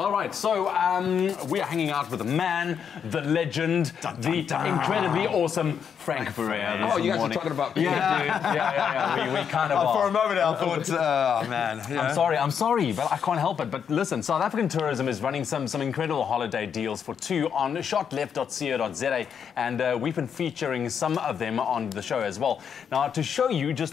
All right, so um, we are hanging out with the man, the legend, the incredibly awesome Frank Ferrer. Oh, you guys are morning. talking about Yeah, dude. Yeah, yeah, yeah. We, we kind of Oh, for a moment, I thought, oh man. you I'm sorry, I'm sorry, but I can't help it. But listen, South African Tourism is running some, some incredible holiday deals for two on shotleft.co.za, and uh, we've been featuring some of them on the show as well. Now, to show you just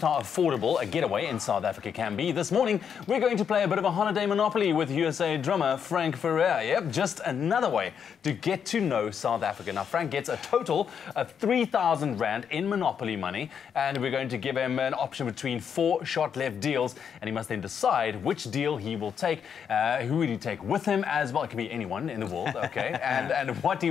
how affordable a getaway in South Africa can be, this morning we're going to play a bit of a holiday monopoly with USA drummer Frank Ferrer. Yep, just another way to get to know South Africa. Now, Frank gets a total of 3,000 Rand in Monopoly money, and we're going to give him an option between four Sho't Left deals, and he must then decide which deal he will take. Uh, who would he take with him as well? It could be anyone in the world, okay? and, and what he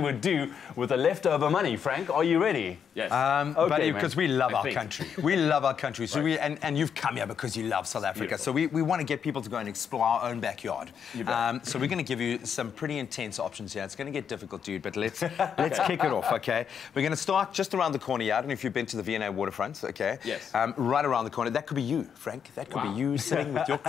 would do with the leftover money. Frank, are you ready? Yes. Um, Okay, man. because we love I our think. country. We love our country. So we, and, and you've come here because you love South Africa. Beautiful. So we, we want to get people to go and explore our own backyard. You bet. Um, so we're going to give you some pretty intense options here. It's going to get difficult, dude, but let's let's kick it off, okay? We're going to start just around the corner here. I don't know if you've been to the V&A waterfront, okay? Yes. Um, right around the corner. That could be you, Frank. That could Wow. be you sitting with your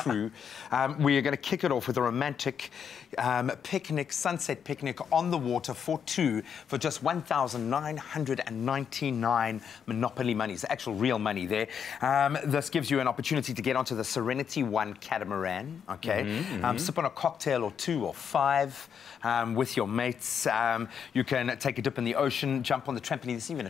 crew. Um, we are going to kick it off with a romantic um, picnic, sunset picnic on the water for two for just 1,999 Monopoly money. It's actual real money there. Um, this gives you an opportunity to get onto the Serenity One catamaran, okay? Um, sip on a cocktail or two or five um, with your mates. Um, you can take a dip in the ocean, jump on the trampoline. There's even a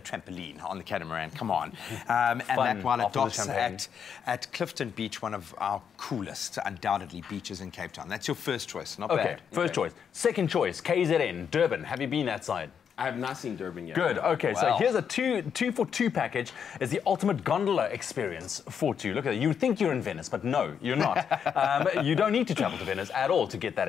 trampoline on the catamaran. Come on. Um, and that while it docks at, at Clifton Beach, one of our coolest, undoubtedly, beaches in Cape Town. That's your first choice. Not Okay, bad. first choice. Second choice, KZN, Durban. Have you been that side? I have not seen Durban yet. Good. Okay, so here's a two two for two package. Is the ultimate gondola experience for two. Look at that. You think you're in Venice, but no, you're not. um, you don't need to travel to Venice at all to get that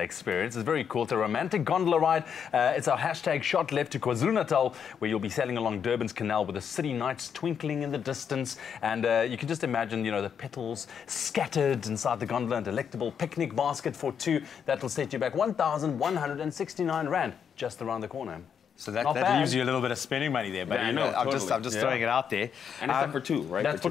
experience. It's very cool. It's a romantic gondola ride. Uh, it's our hashtag Sho't Left to KwaZulu Natal, where you'll be sailing along Durban's canal with the city lights twinkling in the distance, and uh, you can just imagine, you know, the petals scattered inside the gondola, and delectable picnic basket for two. That'll set you back 1,169 rand just around the corner. So that, Not that bad. leaves you a little bit of spending money there, but Yeah, you know, know, I'm just. I'm just Yeah. throwing it out there. And it's up for two, right? that's for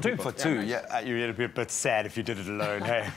two. For two, nice. yeah, uh, you'd be a bit sad if you did it alone. Hey.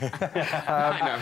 I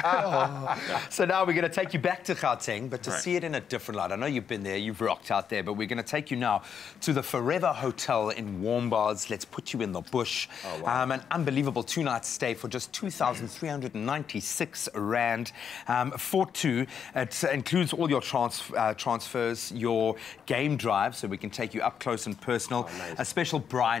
know. so now we're going to take you back to Gauteng, but to Right. see it in a different light. I know you've been there, you've rocked out there, but we're going to take you now to the Forever Hotel in Warmbaths. Let's put you in the bush. um, an unbelievable two-night stay for just 2,396 rand um, for two. It includes all your trans- uh, transfers, your game drive, so we can take you up close and personal. nice. A special braai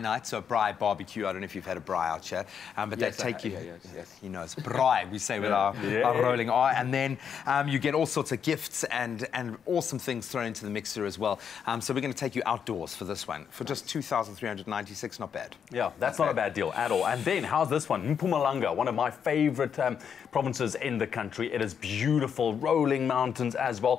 night, so a braai barbecue. I don't know if you've had a braai out here, um, but Yes, they take have, you. yeah, yes, yes. You know, it's braai, we say with our, Yeah. our rolling R. And then um, you get all sorts of gifts and, and awesome things thrown into the mixer as well. Um, so we're going to take you outdoors for this one for just 2,396. Not bad. Yeah, that's not a bad deal at all. And then, how's this one? Mpumalanga, one of my favorite um, provinces in the country. It is beautiful, rolling mountains as well.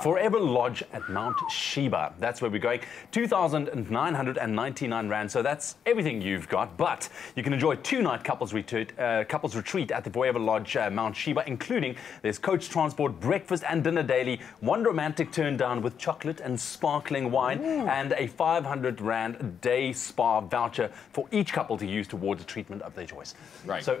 Forever Lodge at Mount Sheba. That's where we're going. 2,999 Rand. So that's everything you've got. But you can enjoy two night couples retreat, uh, couples retreat at the Forever Lodge uh, Mount Sheba, including there's coach transport, breakfast, and dinner daily. One romantic turn down with chocolate and sparkling wine, and a 500 Rand day spa voucher for each couple to use towards the treatment of their choice. Right. So,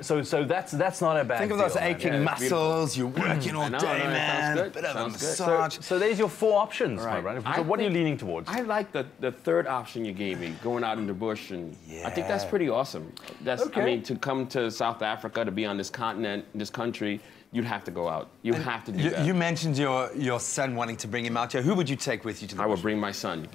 so, so that's that's not a bad. Thing. Think of those deal, man. aching Yeah, muscles. You're working all I know, day, I know, it sounds man. good. Bit of a Sounds good. So, so there's your four options, my Right. brother. So I what are you leaning towards? I like the, the third option you gave me, going out in the bush, and I think that's pretty awesome. That's Okay. I mean, to come to South Africa, to be on this continent, this country, you'd have to go out. You have to do You, that. you mentioned your, your son wanting to bring him out here. Who would you take with you to the I would bring my son,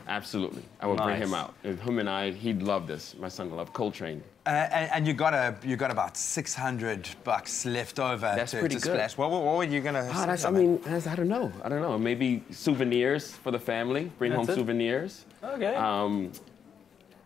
absolutely. I would bring him out. And him and I, he'd love this. My son would love Coltrane. Uh, and, and you got a you got about 600 bucks left over That's to, pretty to good. splash. What, what, what were you going to Ah, that's, I mean, that's, I don't know. I don't know. Maybe souvenirs for the family. Bring That's home it? souvenirs. Okay. Um,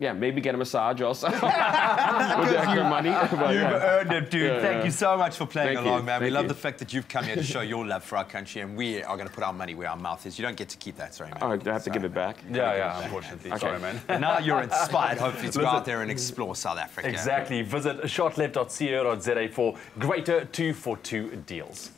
yeah, maybe get a massage also with the extra money. But, You've yeah. earned it, dude. Yeah, Thank yeah. you so much for playing Thank you, along, man. we thank love you. the fact that you've come here to show your love for our country, and we are going to put our money where our mouth is. You don't get to keep that, sorry, man. Oh, do I have to give it back? yeah, yeah. Unfortunately, Okay. sorry, man. And now you're inspired, hopefully, to go out there and explore South Africa. Exactly. Visit shotleft.co.za for greater two for two deals.